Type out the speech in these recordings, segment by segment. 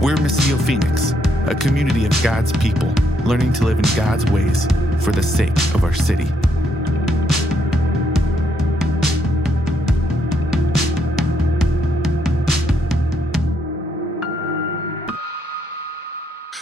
We're Missio Phoenix, a community of God's people learning to live in God's ways for the sake of our city.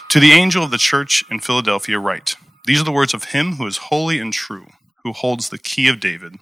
To the angel of the church in Philadelphia, write These are the words of him who is holy and true, who holds the key of David.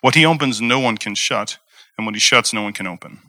What he opens, no one can shut, and what he shuts, no one can open.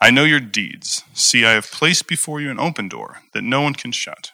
I know your deeds. See, I have placed before you an open door that no one can shut.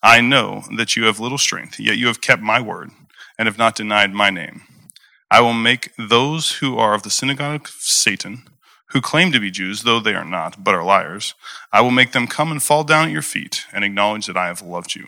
I know that you have little strength, yet you have kept my word and have not denied my name. I will make those who are of the synagogue of Satan, who claim to be Jews, though they are not, but are liars, I will make them come and fall down at your feet and acknowledge that I have loved you.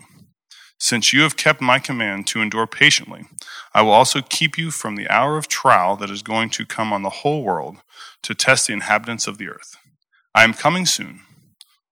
Since you have kept my command to endure patiently, I will also keep you from the hour of trial that is going to come on the whole world to test the inhabitants of the earth. I am coming soon.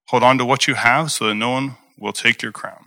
Hold on to what you have so that no one will take your crown.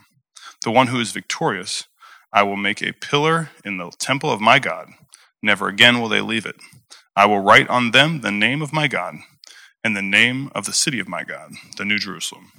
The one who is victorious, I will make a pillar in the temple of my God. Never again will they leave it. I will write on them the name of my God and the name of the city of my God, the New Jerusalem,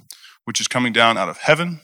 which is coming down out of heaven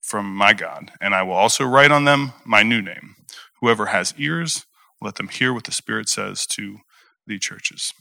from my God. And I will also write on them my new name. Whoever has ears, let them hear what the Spirit says to the churches.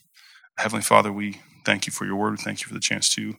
Heavenly Father, we thank you for your word. Thank you for the chance to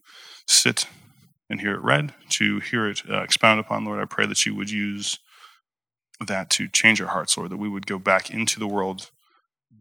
sit and hear it read, to hear it uh, expounded upon, Lord. I pray that you would use that to change our hearts, Lord, that we would go back into the world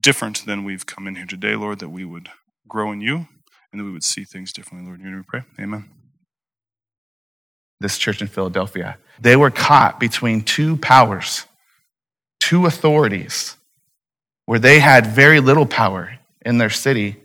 different than we've come in here today, Lord, that we would grow in you and that we would see things differently, Lord. In your name we pray. Amen. This church in Philadelphia, they were caught between two powers, two authorities, where they had very little power in their city.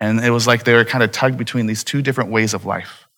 And it was like they were kind of tugged between these two different ways of life.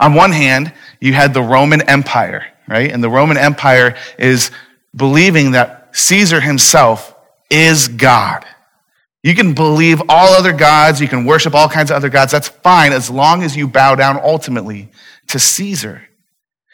On one hand, you had the Roman Empire, right? And the Roman Empire is believing that Caesar himself is God. You can believe all other gods, you can worship all kinds of other gods. That's fine as long as you bow down ultimately to Caesar.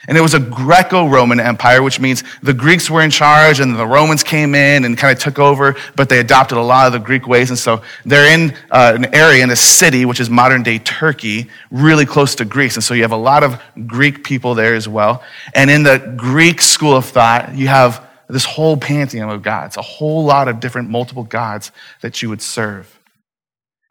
And it was a Greco Roman empire, which means the Greeks were in charge and the Romans came in and kind of took over, but they adopted a lot of the Greek ways. And so they're in uh, an area, in a city, which is modern day Turkey, really close to Greece. And so you have a lot of Greek people there as well. And in the Greek school of thought, you have this whole pantheon of gods, a whole lot of different multiple gods that you would serve.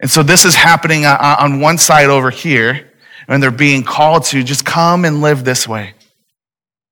And so this is happening on one side over here, and they're being called to just come and live this way.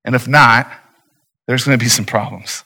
And if not, there's going to be some problems.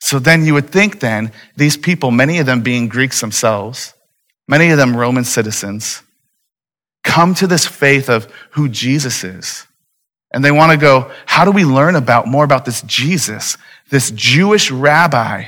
So then you would think then, these people, many of them being Greeks themselves, many of them Roman citizens, come to this faith of who Jesus is. And they want to go, how do we learn about more about this Jesus, this Jewish rabbi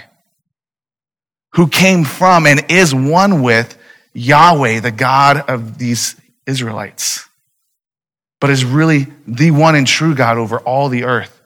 who came from and is one with Yahweh, the God of these Israelites, but is really the one and true God over all the earth.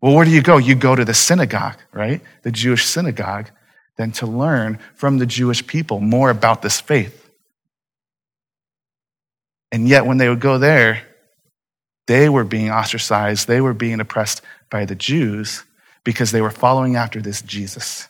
Well, where do you go? You go to the synagogue, right? The Jewish synagogue, then to learn from the Jewish people more about this faith. And yet, when they would go there, they were being ostracized, they were being oppressed by the Jews because they were following after this Jesus.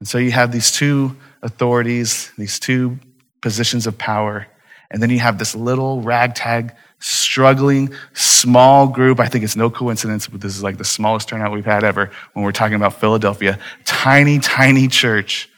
And so you have these two authorities, these two positions of power, and then you have this little ragtag, struggling, small group. I think it's no coincidence, but this is like the smallest turnout we've had ever when we're talking about Philadelphia. Tiny, tiny church,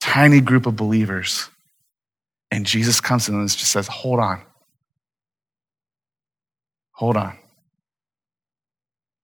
tiny group of believers. And Jesus comes in and just says, Hold on. Hold on.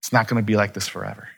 It's not going to be like this forever.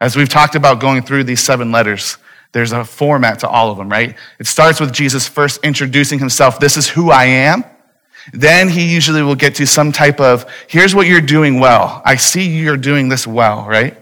As we've talked about going through these seven letters, there's a format to all of them, right? It starts with Jesus first introducing himself. This is who I am. Then he usually will get to some type of, here's what you're doing well. I see you're doing this well, right?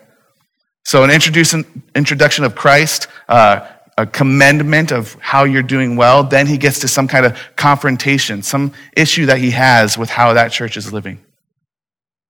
So an introduction of Christ, uh, a commendment of how you're doing well. Then he gets to some kind of confrontation, some issue that he has with how that church is living.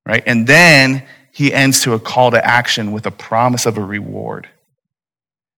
Right? And then he ends to a call to action with a promise of a reward.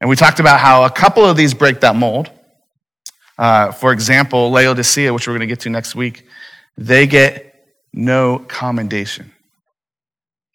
And we talked about how a couple of these break that mold. Uh, for example, Laodicea, which we're going to get to next week, they get no commendation.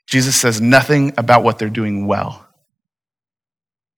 Jesus says nothing about what they're doing well.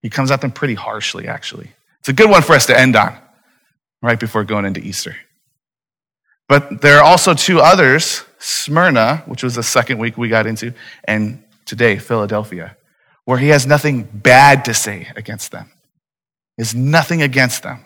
He comes at them pretty harshly, actually. It's a good one for us to end on right before going into Easter. But there are also two others Smyrna, which was the second week we got into, and today, Philadelphia, where he has nothing bad to say against them. Is nothing against them.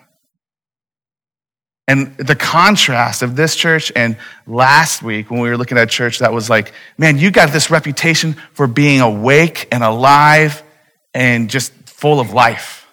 And the contrast of this church and last week when we were looking at a church that was like, man, you got this reputation for being awake and alive and just full of life.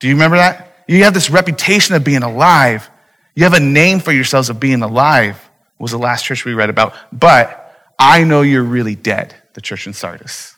Do you remember that? You have this reputation of being alive. You have a name for yourselves of being alive was the last church we read about. But I know you're really dead, the church in Sardis.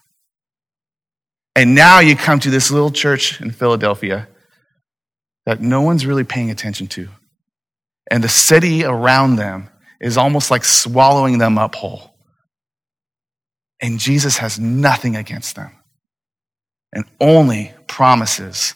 And now you come to this little church in Philadelphia that no one's really paying attention to. And the city around them is almost like swallowing them up whole. And Jesus has nothing against them and only promises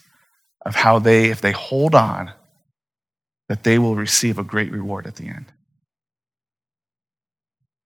of how they, if they hold on, that they will receive a great reward at the end.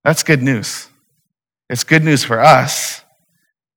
That's good news. It's good news for us,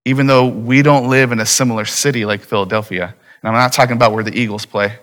even though we don't live in a similar city like Philadelphia. And I'm not talking about where the Eagles play,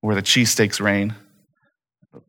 where the cheesesteaks reign.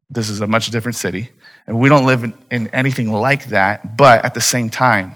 This is a much different city. And we don't live in, in anything like that. But at the same time,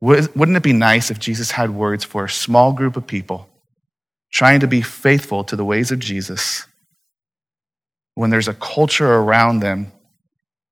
wouldn't it be nice if Jesus had words for a small group of people trying to be faithful to the ways of Jesus when there's a culture around them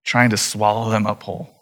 trying to swallow them up whole.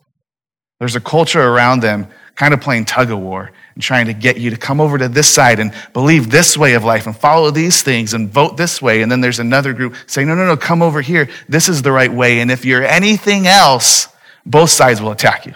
There's a culture around them kind of playing tug of war and trying to get you to come over to this side and believe this way of life and follow these things and vote this way. And then there's another group saying, no, no, no, come over here. This is the right way. And if you're anything else, both sides will attack you.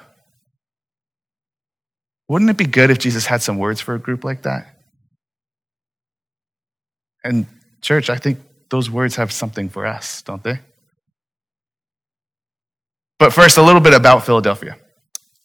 Wouldn't it be good if Jesus had some words for a group like that? And, church, I think those words have something for us, don't they? But first, a little bit about Philadelphia.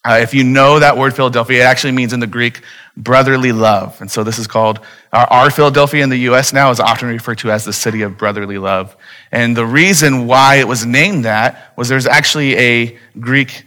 Uh, if you know that word Philadelphia, it actually means in the Greek brotherly love. And so this is called, our, our, Philadelphia in the US now is often referred to as the city of brotherly love. And the reason why it was named that was there's actually a Greek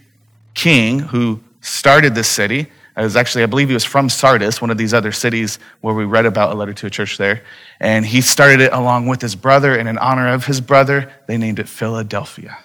king who started this city. It was actually, I believe he was from Sardis, one of these other cities where we read about a letter to a church there. And he started it along with his brother, and in honor of his brother, they named it Philadelphia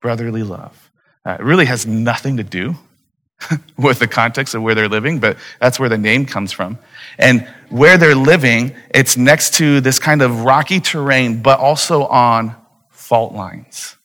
brotherly love. Uh, it really has nothing to do with the context of where they're living, but that's where the name comes from. And where they're living, it's next to this kind of rocky terrain, but also on fault lines.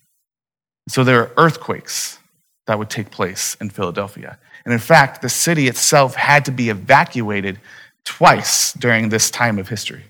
So there are earthquakes that would take place in Philadelphia. And in fact, the city itself had to be evacuated twice during this time of history.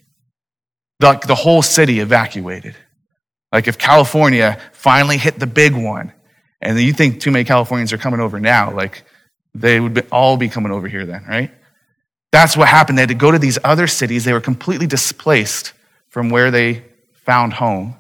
Like the whole city evacuated. Like if California finally hit the big one, and you think too many Californians are coming over now, like they would be, all be coming over here then, right? That's what happened. They had to go to these other cities. They were completely displaced from where they found home.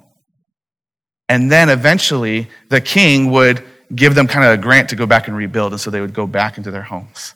And then eventually the king would give them kind of a grant to go back and rebuild. And so they would go back into their homes.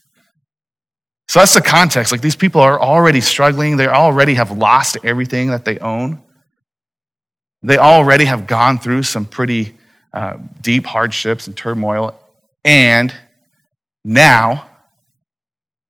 So that's the context. Like these people are already struggling. They already have lost everything that they own. They already have gone through some pretty uh, deep hardships and turmoil. And now,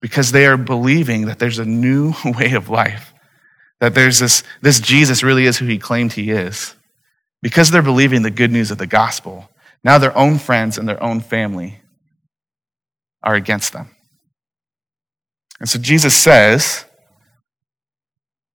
because they are believing that there's a new way of life, that there's this, this Jesus really is who he claimed he is, because they're believing the good news of the gospel, now their own friends and their own family are against them. And so Jesus says,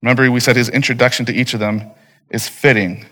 remember, we said his introduction to each of them is fitting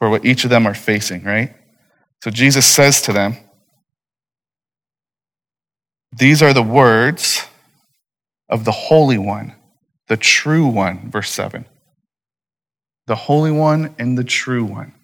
for what each of them are facing, right? So Jesus says to them, These are the words of the Holy One, the true one, verse 7. The Holy One and the true one.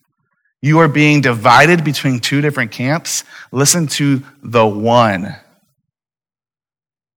You are being divided between two different camps. Listen to the one.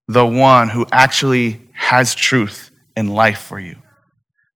The one who actually has truth and life for you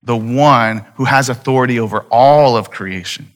the one who has authority over all of creation.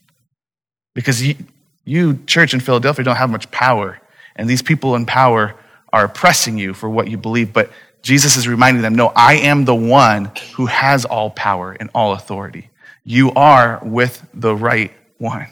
Because you, you, church in Philadelphia, don't have much power, and these people in power are oppressing you for what you believe. But Jesus is reminding them no, I am the one who has all power and all authority. You are with the right one.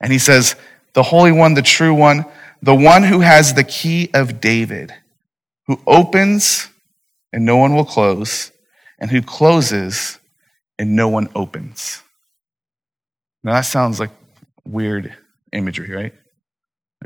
And he says, the Holy One, the true one, the one who has the key of David, who opens and no one will close and who closes and no one opens. Now that sounds like weird imagery, right?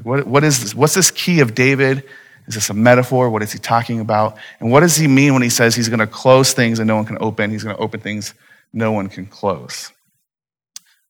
What, what is this? What's this key of David? Is this a metaphor? What is he talking about? And what does he mean when he says he's going to close things and no one can open? He's going to open things no one can close.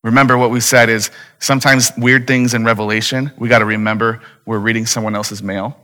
Remember what we said is sometimes weird things in Revelation, we got to remember we're reading someone else's mail,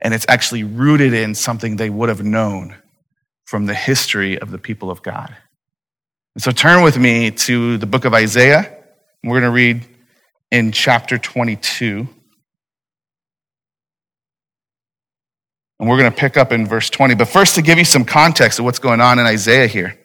and it's actually rooted in something they would have known from the history of the people of God. And so turn with me to the book of Isaiah. We're going to read in chapter 22. And we're going to pick up in verse 20. But first, to give you some context of what's going on in Isaiah here.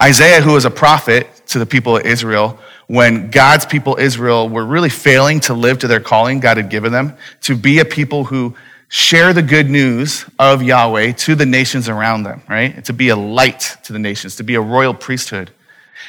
Isaiah, who was a prophet to the people of Israel, when God's people, Israel, were really failing to live to their calling God had given them, to be a people who share the good news of Yahweh to the nations around them, right? To be a light to the nations, to be a royal priesthood.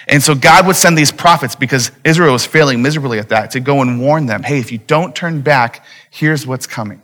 And so God would send these prophets because Israel was failing miserably at that to go and warn them, hey, if you don't turn back, here's what's coming.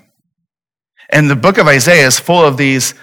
And the book of Isaiah is full of these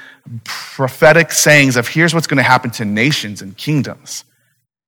prophetic sayings of here's what's going to happen to nations and kingdoms.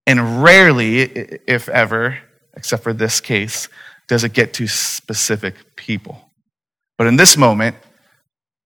And rarely, if ever, except for this case, does it get to specific people. But in this moment,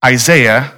Isaiah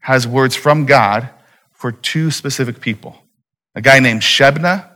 has words from God for two specific people a guy named Shebna.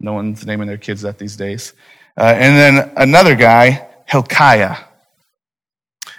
No one's naming their kids that these days. Uh, and then another guy, Hilkiah.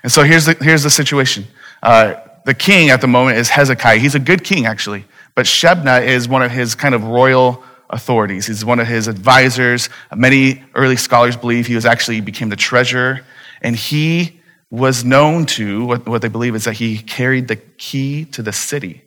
And so here's the, here's the situation. Uh, the king at the moment is Hezekiah. He's a good king, actually. But Shebna is one of his kind of royal authorities. He's one of his advisors. Many early scholars believe he was actually became the treasurer. And he was known to, what, what they believe is that he carried the key to the city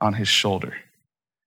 on his shoulder.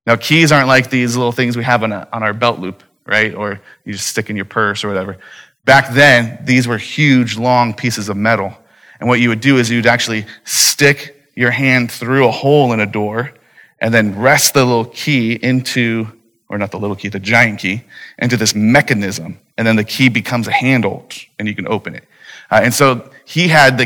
Now, keys aren't like these little things we have on, a, on our belt loop, right? Or you just stick in your purse or whatever. Back then, these were huge, long pieces of metal and what you would do is you'd actually stick your hand through a hole in a door and then rest the little key into, or not the little key, the giant key, into this mechanism. And then the key becomes a handle and you can open it. Uh, and so he had the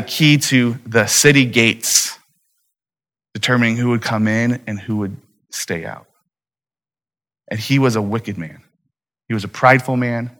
key to the city gates, determining who would come in and who would stay out. And he was a wicked man. He was a prideful man.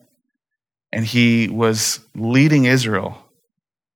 And he was leading Israel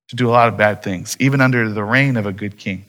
to do a lot of bad things, even under the reign of a good king.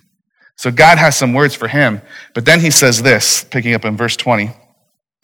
So God has some words for him. But then he says this, picking up in verse 20.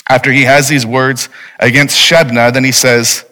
After he has these words against Shebna, then he says,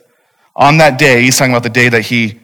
On that day, he's talking about the day that he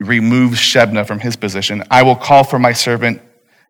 removes Shebna from his position, I will call for my servant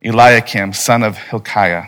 Eliakim, son of Hilkiah.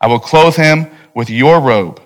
I will clothe him with your robe,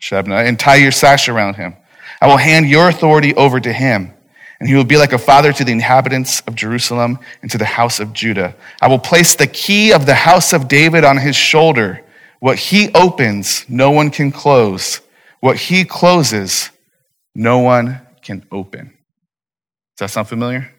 Shebna, and tie your sash around him. I will hand your authority over to him and he will be like a father to the inhabitants of Jerusalem and to the house of Judah. I will place the key of the house of David on his shoulder. What he opens, no one can close. What he closes, no one can open. Does that sound familiar?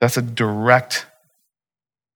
That's a direct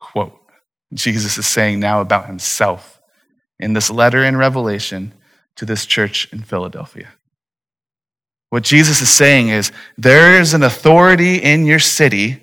quote Jesus is saying now about himself in this letter in Revelation to this church in Philadelphia. What Jesus is saying is there is an authority in your city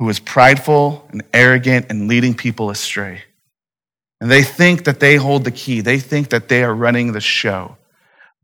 who is prideful and arrogant and leading people astray. And they think that they hold the key, they think that they are running the show.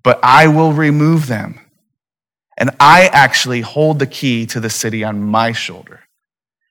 But I will remove them. And I actually hold the key to the city on my shoulder.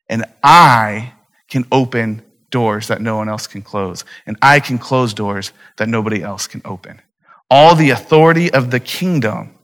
And I can open doors that no one else can close. And I can close doors that nobody else can open. All the authority of the kingdom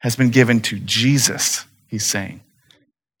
has been given to Jesus, he's saying.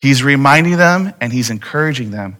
He's reminding them and he's encouraging them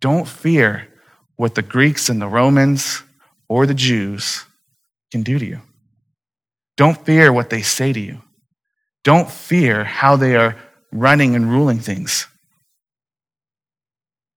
don't fear what the Greeks and the Romans or the Jews can do to you. Don't fear what they say to you. Don't fear how they are running and ruling things.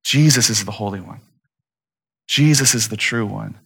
Jesus is the Holy One. Jesus is the true one.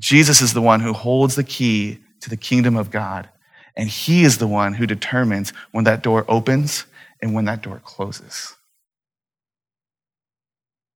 Jesus is the one who holds the key to the kingdom of God. And He is the one who determines when that door opens and when that door closes.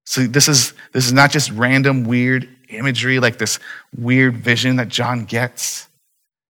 So this is, this is not just random weird imagery, like this weird vision that John gets.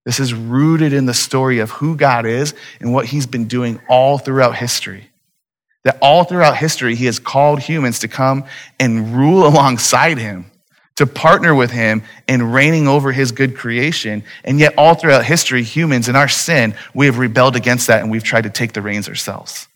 This is rooted in the story of who God is and what He's been doing all throughout history. That all throughout history, he has called humans to come and rule alongside him, to partner with him in reigning over his good creation. And yet, all throughout history, humans in our sin, we have rebelled against that and we've tried to take the reins ourselves.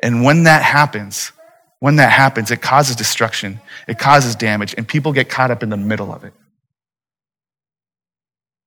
And when that happens, when that happens, it causes destruction, it causes damage, and people get caught up in the middle of it.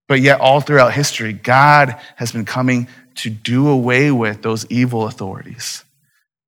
But yet, all throughout history, God has been coming to do away with those evil authorities,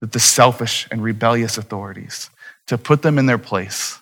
the selfish and rebellious authorities, to put them in their place,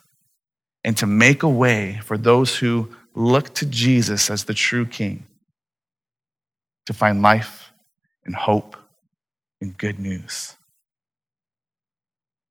and to make a way for those who look to Jesus as the true King to find life and hope and good news.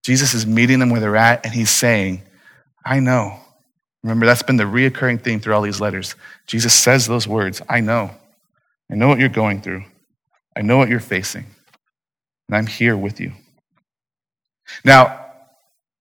Jesus is meeting them where they're at, and he's saying, I know Remember, that's been the reoccurring theme through all these letters. Jesus says those words I know. I know what you're going through. I know what you're facing. And I'm here with you. Now,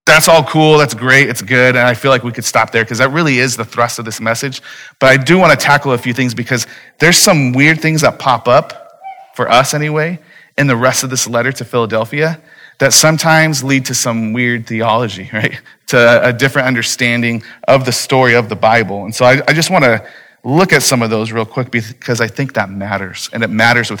that's all cool. That's great. It's good. And I feel like we could stop there because that really is the thrust of this message. But I do want to tackle a few things because there's some weird things that pop up, for us anyway, in the rest of this letter to Philadelphia that sometimes lead to some weird theology, right? To a different understanding of the story of the Bible. And so I, I just want to look at some of those real quick because I think that matters. And it matters with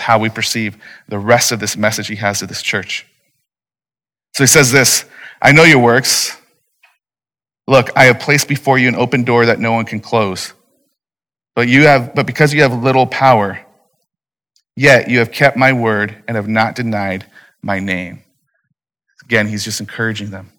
how we perceive the rest of this message he has to this church. So he says this I know your works. Look, I have placed before you an open door that no one can close. But you have but because you have little power, yet you have kept my word and have not denied my name. Again, he's just encouraging them.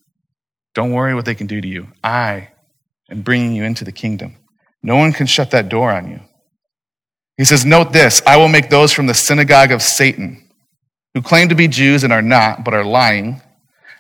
Don't worry what they can do to you. I am bringing you into the kingdom. No one can shut that door on you. He says, Note this I will make those from the synagogue of Satan, who claim to be Jews and are not, but are lying.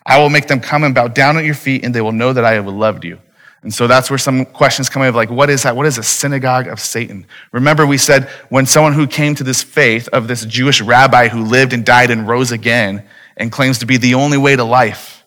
I will make them come and bow down at your feet, and they will know that I have loved you. And so that's where some questions come in of like, what is that? What is a synagogue of Satan? Remember, we said when someone who came to this faith of this Jewish rabbi who lived and died and rose again, and claims to be the only way to life.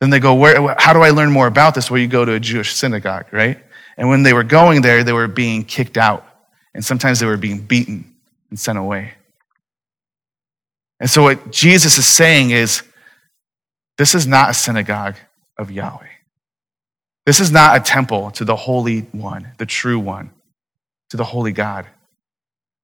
Then they go, Where, How do I learn more about this? Well, you go to a Jewish synagogue, right? And when they were going there, they were being kicked out. And sometimes they were being beaten and sent away. And so, what Jesus is saying is this is not a synagogue of Yahweh. This is not a temple to the Holy One, the true One, to the Holy God.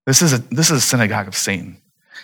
This is a, this is a synagogue of Satan.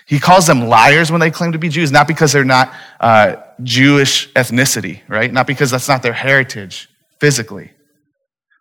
He calls them liars when they claim to be Jews, not because they're not uh, Jewish ethnicity, right? Not because that's not their heritage physically,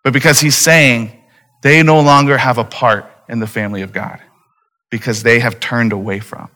but because he's saying they no longer have a part in the family of God because they have turned away from.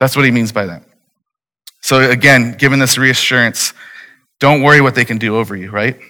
That's what he means by that. So, again, given this reassurance, don't worry what they can do over you, right?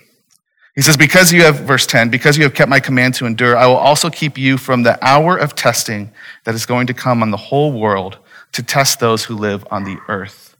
He says, Because you have, verse 10, because you have kept my command to endure, I will also keep you from the hour of testing that is going to come on the whole world to test those who live on the earth.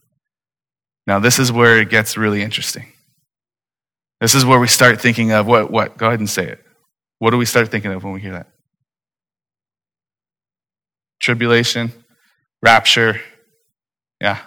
Now, this is where it gets really interesting. This is where we start thinking of what, what? Go ahead and say it. What do we start thinking of when we hear that? Tribulation, rapture. Yeah.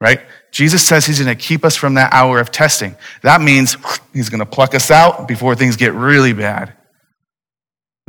Right? Jesus says he's going to keep us from that hour of testing. That means he's going to pluck us out before things get really bad.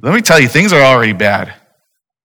Let me tell you, things are already bad,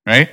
right?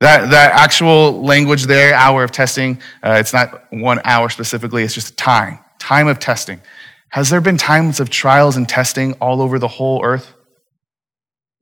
That, that actual language there, hour of testing, uh, it's not one hour specifically, it's just time, time of testing. Has there been times of trials and testing all over the whole earth?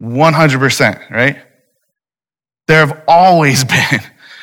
100%, right? There have always been.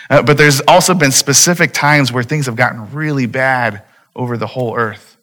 Uh, but there's also been specific times where things have gotten really bad over the whole earth.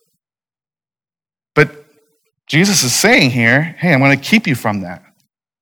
But Jesus is saying here, hey, I'm going to keep you from that.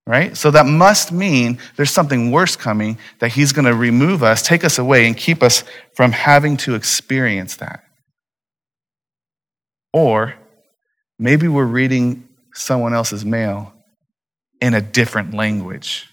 Right? So that must mean there's something worse coming that he's going to remove us, take us away, and keep us from having to experience that. Or maybe we're reading someone else's mail in a different language.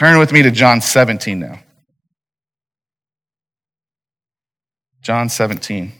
Turn with me to John 17 now. John 17.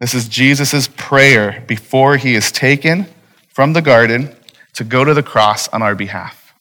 This is Jesus' prayer before he is taken from the garden to go to the cross on our behalf.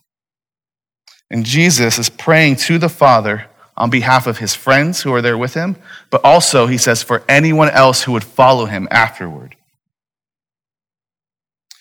And Jesus is praying to the Father on behalf of his friends who are there with him, but also, he says, for anyone else who would follow him afterward.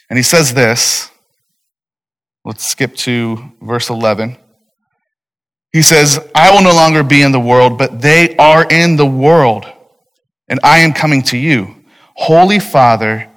And he says this Let's skip to verse 11. He says, I will no longer be in the world, but they are in the world, and I am coming to you. Holy Father,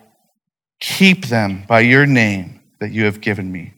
keep them by your name that you have given me,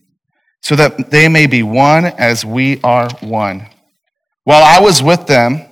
so that they may be one as we are one. While I was with them,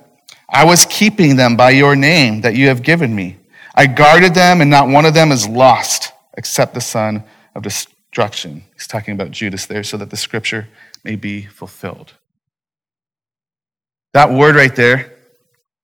I was keeping them by your name that you have given me. I guarded them, and not one of them is lost except the son of destruction. He's talking about Judas there, so that the scripture may be fulfilled. That word right there,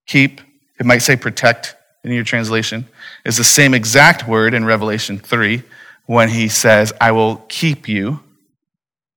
keep, it might say protect in your translation, is the same exact word in Revelation 3 when he says, I will keep you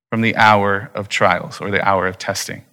from the hour of trials or the hour of testing.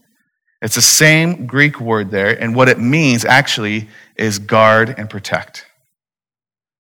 It's the same Greek word there, and what it means actually is guard and protect.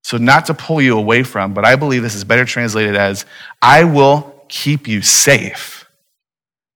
So, not to pull you away from, but I believe this is better translated as I will keep you safe.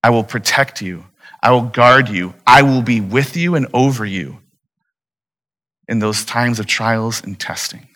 I will protect you. I will guard you. I will be with you and over you in those times of trials and testing.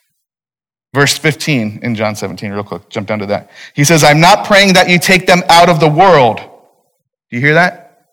Verse 15 in John 17, real quick, jump down to that. He says, I'm not praying that you take them out of the world. Do you hear that?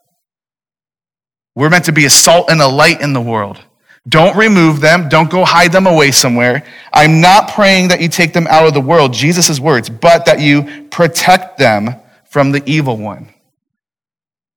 We're meant to be a salt and a light in the world. Don't remove them. Don't go hide them away somewhere. I'm not praying that you take them out of the world, Jesus' words, but that you protect them from the evil one.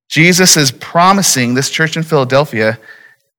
Jesus is promising this church in Philadelphia,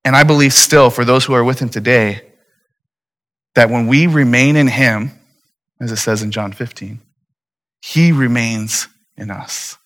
and I believe still for those who are with him today, that when we remain in him, as it says in John 15, he remains in us,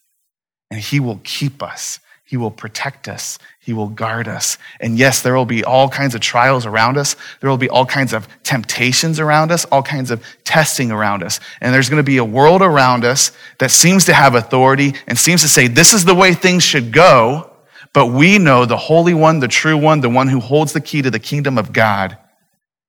and he will keep us he will protect us. He will guard us. And yes, there will be all kinds of trials around us. There will be all kinds of temptations around us, all kinds of testing around us. And there's going to be a world around us that seems to have authority and seems to say, this is the way things should go. But we know the Holy One, the true one, the one who holds the key to the kingdom of God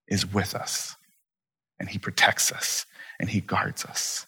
is with us. And he protects us and he guards us.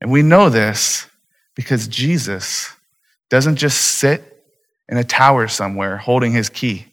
And we know this because Jesus doesn't just sit in a tower somewhere holding his key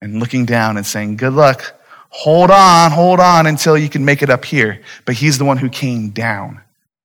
and looking down and saying, Good luck. Hold on, hold on until you can make it up here. But he's the one who came down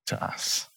to us.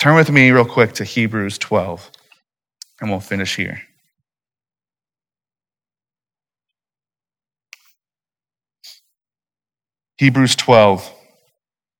Turn with me real quick to Hebrews 12, and we'll finish here. Hebrews 12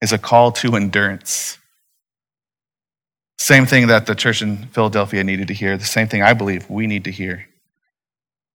is a call to endurance. Same thing that the church in Philadelphia needed to hear, the same thing I believe we need to hear.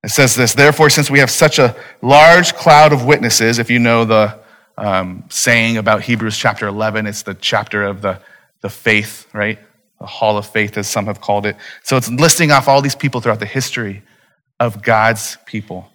It says this Therefore, since we have such a large cloud of witnesses, if you know the um, saying about Hebrews chapter 11, it's the chapter of the, the faith, right? The hall of faith, as some have called it. So it's listing off all these people throughout the history of God's people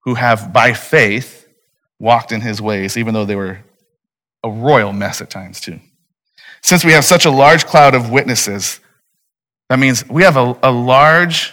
who have, by faith, walked in his ways, even though they were a royal mess at times, too. Since we have such a large cloud of witnesses, that means we have a, a large,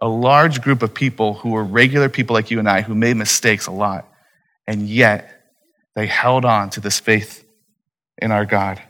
a large group of people who are regular people like you and I who made mistakes a lot, and yet they held on to this faith in our God.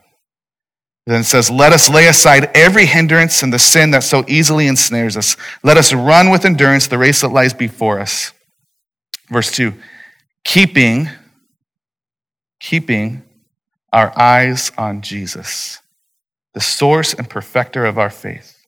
Then it says, Let us lay aside every hindrance and the sin that so easily ensnares us. Let us run with endurance the race that lies before us. Verse 2 Keeping, keeping our eyes on Jesus, the source and perfecter of our faith.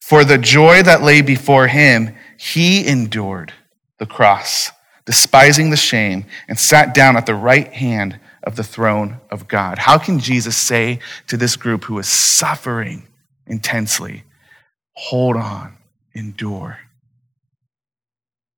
For the joy that lay before him, he endured the cross, despising the shame, and sat down at the right hand of the throne of God. How can Jesus say to this group who is suffering intensely, hold on, endure?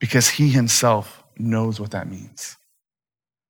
Because he himself knows what that means.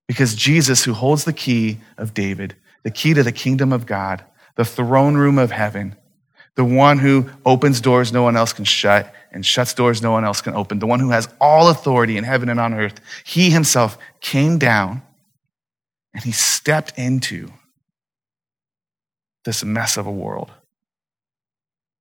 Because Jesus, who holds the key of David, the key to the kingdom of God, the throne room of heaven, the one who opens doors no one else can shut and shuts doors no one else can open, the one who has all authority in heaven and on earth, he himself came down and he stepped into this mess of a world.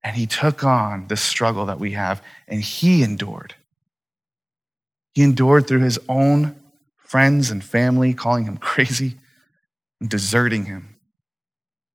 And he took on the struggle that we have and he endured. He endured through his own friends and family calling him crazy and deserting him.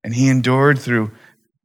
And he endured through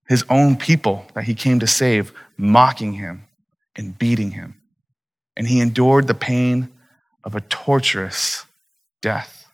his own people that he came to save, mocking him and beating him. And he endured the pain of a torturous death.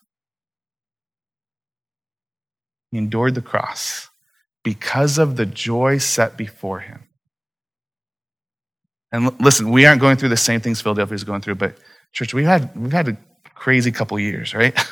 He endured the cross because of the joy set before him. And listen, we aren't going through the same things Philadelphia is going through, but church, we've had, we've had crazy couple years, right?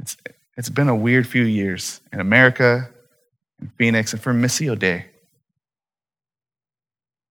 It's, it's been a weird few years in America, in Phoenix, and for Missio Dei.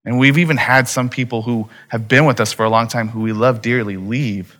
And we've even had some people who have been with us for a long time who we love dearly leave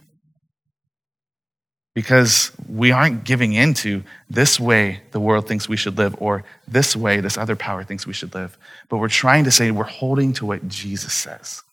because we aren't giving into this way the world thinks we should live or this way this other power thinks we should live. But we're trying to say we're holding to what Jesus says.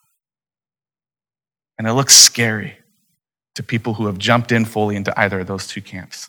And it looks scary to people who have jumped in fully into either of those two camps.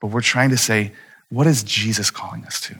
But we're trying to say, what is Jesus calling us to?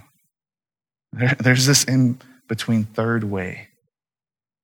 There, there's this in between third way.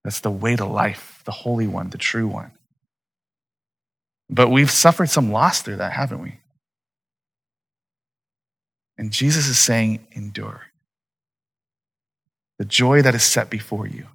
That's the way to life, the holy one, the true one. But we've suffered some loss through that, haven't we? And Jesus is saying, endure. The joy that is set before you.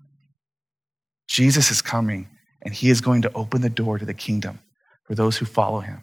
Jesus is coming, and he is going to open the door to the kingdom for those who follow him.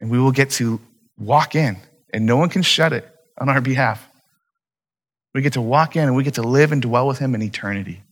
And we will get to walk in, and no one can shut it on our behalf. We get to walk in and we get to live and dwell with him in eternity.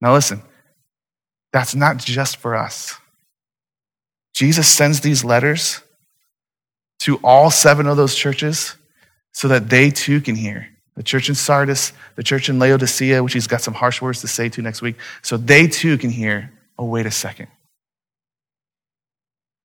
Now, listen, that's not just for us. Jesus sends these letters to all seven of those churches so that they too can hear. The church in Sardis, the church in Laodicea, which he's got some harsh words to say to next week, so they too can hear, oh, wait a second.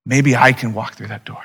Maybe I can walk through that door.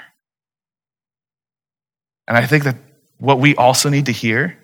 And I think that what we also need to hear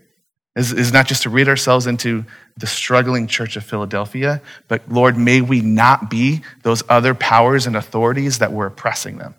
is, is not just to read ourselves into the struggling church of Philadelphia, but Lord, may we not be those other powers and authorities that were oppressing them.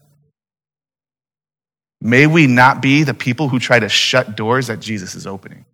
May we not be the people who try to shut doors that Jesus is opening.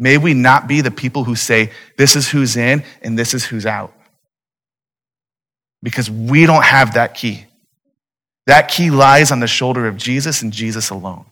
May we not be the people who say, this is who's in and this is who's out. Because we don't have that key. That key lies on the shoulder of Jesus and Jesus alone.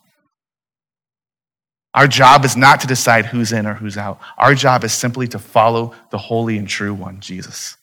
Our job is not to decide who's in or who's out. Our job is simply to follow the holy and true one, Jesus,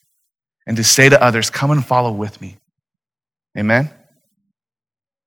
and to say to others, Come and follow with me. Amen?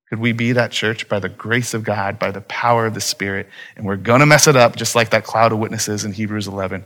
Could we be that church by the grace of God, by the power of the Spirit? And we're going to mess it up just like that cloud of witnesses in Hebrews 11.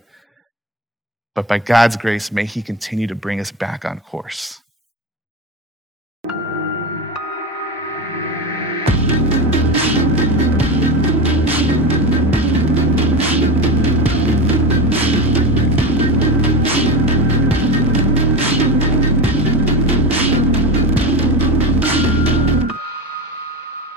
But by God's grace, may He continue to bring us back on course.